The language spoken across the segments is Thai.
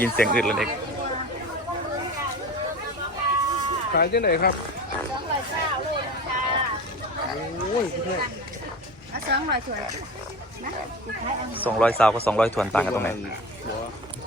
ยินเสียงอึดแล้วเด็กขายที่ไหนครับสองร้อยเก้าโลนึงจ้าโอ้ยพี่แท้เอาสองร้อยถ้วยนะสิขายอันนี้สองร้อยซาวกับสองร้อยถวนต่างกันตรงไหนหัว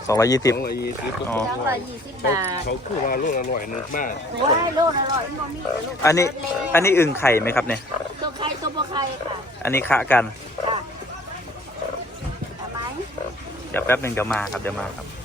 สองร้อยยี่สสิบองร้อยยี่สิบ อ๋อ สองร้อยยี่สิบบาทเขาคือว่าลูกอร่อยนึกมากโอ้ยโลละร้อยมันบ่มีแต่ลูกอันนี้ อันนี้อึ่งไข่ไหมครับเนี่ย ตัวไข่ตัวบ่ไข่ค่ะอันนี้คะกัน ค่ะเอาไหม เดี๋ยวแป๊บหนึ่งเดี๋ยวมาครับเดี๋ยวมาครับเดี๋ยวจะไข่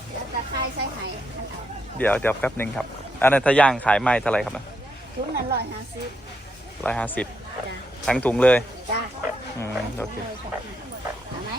ใส่ไข่อันเอาเดี๋ยวเดี๋ยวแป๊บหนึ่งครับ อันนั้นถ้าย่างขายไม่เท่าไหร่ครับนะชุดนั้นร้อยห้าสิบร้อยห้าสิบจ้าทั้งถุงเลยจ้าอืมโอเคเอาไหม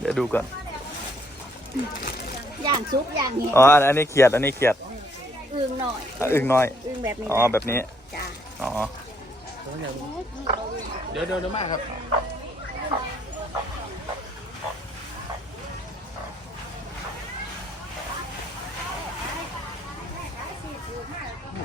เดี๋ยวดูก่อนย่างซุปย่างเห็ดอ๋ออันอันนี้เขียดอันนี้เขียดอึ่งหน่อยอะอึ่งน้อยอึ่งแบบนี้อ๋อแบบนี้จ้าอ๋อ เดี๋ยวเดี๋ยวเดี๋ยวมาครับ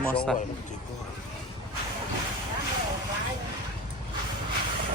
มอสซั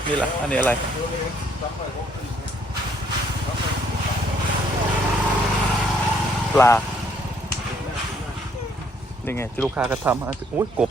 นี่แหละอันนี้อะไร ปลานี่ไงที่ลูกค้าก็ทำอะโอ้ยกบ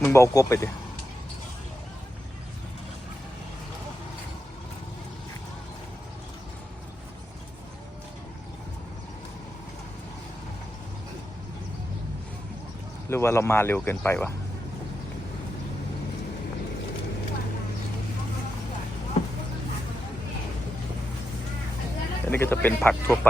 มึงบอกกบไปดิ หรือว่าเรามาเร็วเกินไปวะอันนี้ก็จะเป็นผักทั่วไป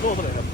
โลเท่าไหร่ครับ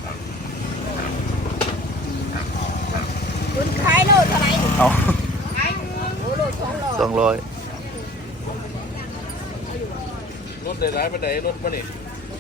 คุณขายโลเท่าไหร่เอาขายโอ้โลสองร้อย สองร้อย ร ถได้ร้ายไปไหนรถมาเนี่ย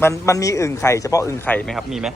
มันมันมีอึ่งไข่เฉพาะอึ่งไข่ไหมครับมีไหม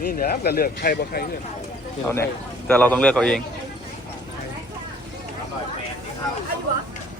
นี่เนี่ยครับก็เลือกใครบ่ใครเนี่ยเอาเนี่ยแต่เราต้องเลือกเอาเอง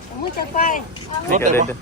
ผมจะไปนี่ก็เดินเดิน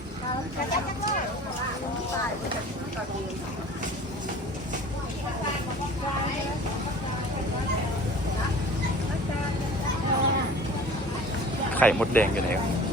ไข่มดแดงอยู่ไหนครับ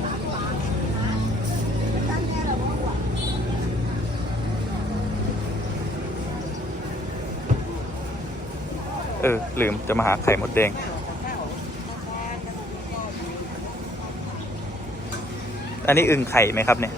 เออ ลืมจะมาหาไข่มดแดง อันนี้อึ่งไข่ไหมครับเนี่ย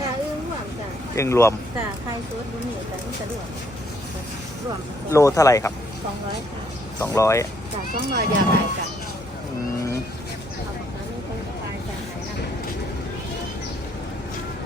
จ้าอึ้งรวมจ้าอึ่งรวมจ้าไข่ซุปบุญเหนียวจ้าที่จะรวมรวมโลเท่าไหร่ครับสองร้อยค่ะสองร้อยจ้าสองร้อยยาไหลจ้าอืมเอาของนั้นนี่คนกับปลายจ้าไหนนะ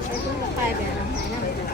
ไอ้คนกับปลายแบบไหนนะจ้า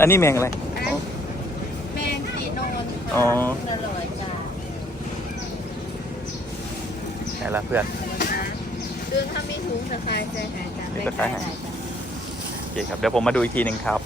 อันนี้แมงอะไรแมงสีโนน อ๋ออร่อยจ้าไหนละเพื่อน คือถ้ามีถุงตะไคร้ใส่หายจ้ามีตะไคร้ให้โอเคครับ เดี๋ยวผมมาดูอีกทีหนึ่งครับ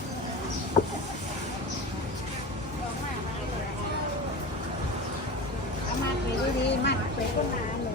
เอามาไปดูดีๆมัดไปก็นานเลย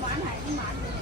หวานหายที่หวานเลย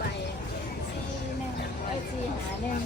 ไปสี่หนึ่งไอ้สี่หาหนึ่ง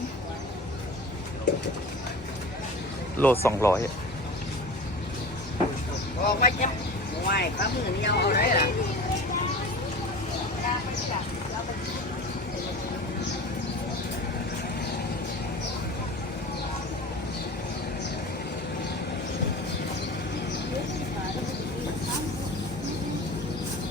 โลสองร้อยบอกว่าจะไหวข้ามือนี่เอาเอาได้ล่ะ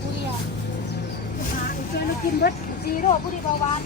ผู้เดียวหาอีกเจ้ากินเบิดจีโร่ผู้เดียวเบาหวาน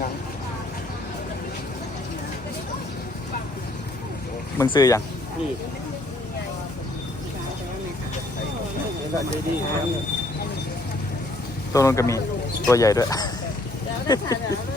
ยังมึงซื้อยังนี่ก็ใจดีครับตัวนั้นก็มีตัวใหญ่ด้วย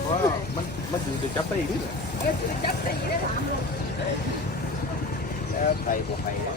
ว่ามันมันอยู่จะจับไปอีกนิดแล้วไปบ่ไปแล้ว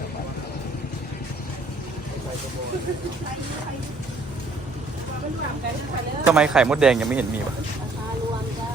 ทำไมไข่มดแดงยังไม่เห็นมีวะ ราคารวมจ้า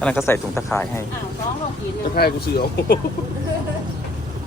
อันนั้นก็ใส่ถุงตะข่ายให้อ้าวสองโลกี่เดือตะนไคร้กูซื้อเอา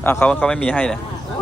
อะเขาเขาไม่มีให้เนี่ยอ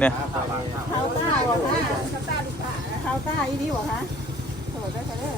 เนี่ยเขาต้าบอกว่าเขาต้าลูกค้าเขาต้าอีนี่บอกคะโสดได้ค่ะเด้อ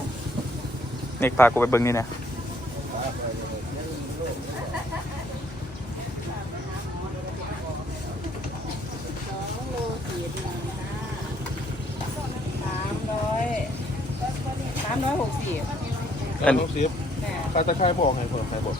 เน็กพากูไปเบิ่งนี่เนี่ยสองโลสี่เดือนนะสามร้อยสามร้อยหกสิบ อัน น้องซิฟใครตะไคร้บอกไงผมใครบอก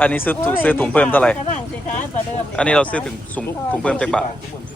อันนี้ซื้อถุงซื้อถุงเพิ่มเท่าไหร่กระบังสิคะประเดิมอันนี้เราซื้อถึงถุงถุงเพิ่มจากบาท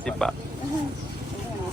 สิบบาท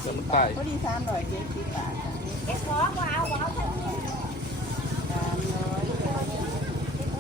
แต่มันตายพอดีสามร้อยเจ็ดสิบบาทค่ะสามร้อย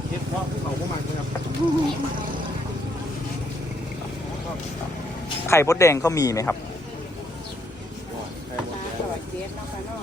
เฮ็ดเพราะที่เขาพวกมันนะครับไข่มดแดงเขามีไหมครับ ใครบอก สามร้อยเจ็ดเนาะค่ะเนา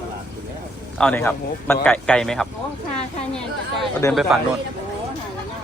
ะ เอาเนี่ยครับ มันไก่ไก่ไหมครับ โอ้ค่าค่าเนี่ยจะได้ก็เดินไปฝั่งโน้น โอ้หาแล้วเนาะ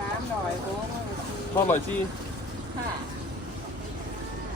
สามร้อยโอ้ชอบอร่อยจี้ค่ะ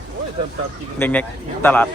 โอ้ยจับจับจริงเน็กๆตลาด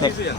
นี่เสียง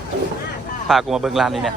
พากูมาเบิ่งร้านนี้เนี่ย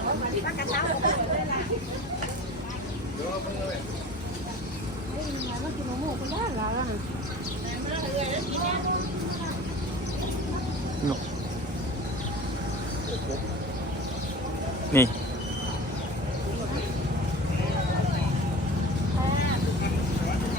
นี่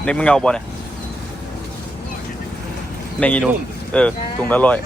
เน็กมึงเอาบ่เนี่ยแมงอีนูนเออถุงละร้อย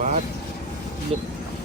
บาส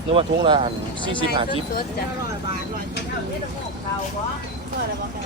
นึกว่าทุ่งละอันสี่สิบห้าสิบสดจ้ะร้อยบาทร้อยคนเอาไม่ต้องหกเขาบ่เพื่ออะไรบ่ไก่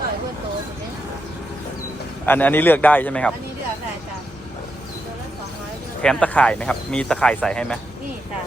ร้อยเพื่อโตใช่ไหมอันอันนี้เลือกได้ใช่ไหมครับอันนี้ แถมตะข่ายไหมครับ มีตะข่ายใส่ให้ไหมนี่จ้ะ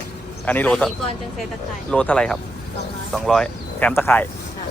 อันนี้โลเท่าอัก่อนจังเซตะไคร้โลเท่าไหร่ครับสองร้อยสองร้อยแถมตะข่าย จ้ะ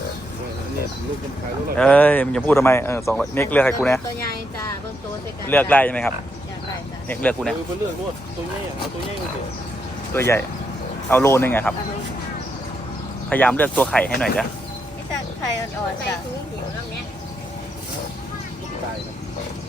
เนี่ยลูกเป็นขายลูกเลยเอ้ยมึงอย่าพูดทำไมเออสองร้อยเน็กเลือกให้กูนะตัวใหญ่จ้ะเบิ่งตัวใส่กันเลือกได้ใช่ไหมครับอยากได้จ้ะเน็กเลือกกูนะเออเป็นเรื่องรวดตัวนี้เอาตัวนี้มาเถอะตัวใหญ่ เอาโลนึงอะครับพยายามเลือกตัวไข่ให้หน่อยจ้ะนี่จะไข่อ่อนๆจ้ะถุงหิวน้ำเนี้ยตายนะ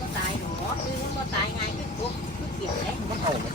ก็ตายหนูคือมันก็ตายง่ายคือปุ๊บคื อเก็บเลยมันเอาไหม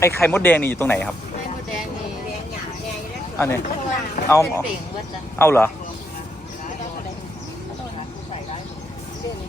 ไอ้ไข่มดแดงนี่อยู่ตรงไหนครับ ไข่มดแดงนี่แดงหยาแดงอยู่แล้วอันนี้ ข้างล่างเอาเป็นเป่งเบิดจ้ะเอาเหรอได้ก็ได้ต้นใส่ได้เรื่องนี้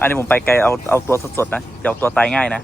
อันนี้ผมไปไกลเอาเอาตัวสดๆนะจะเอาตัวตายง่ายนะ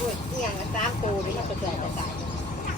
อุ้ยอหย่างละสามตัวนี่มันก็จะตาย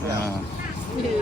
อืมคือ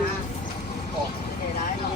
ไข่ร้ายเนาะ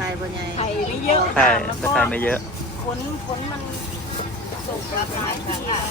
ไข่บนใหญ่ไข่ไม่เยอะใช่แต่ไข่ไม่เยอะ ผลผลมันส่งกลับหลายที่แล้ว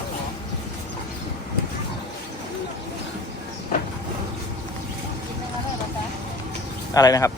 อะไรนะครับ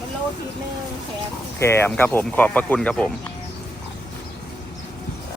มันโลทีนึงแถมแขมครับผมขอบพระคุณครับผมแห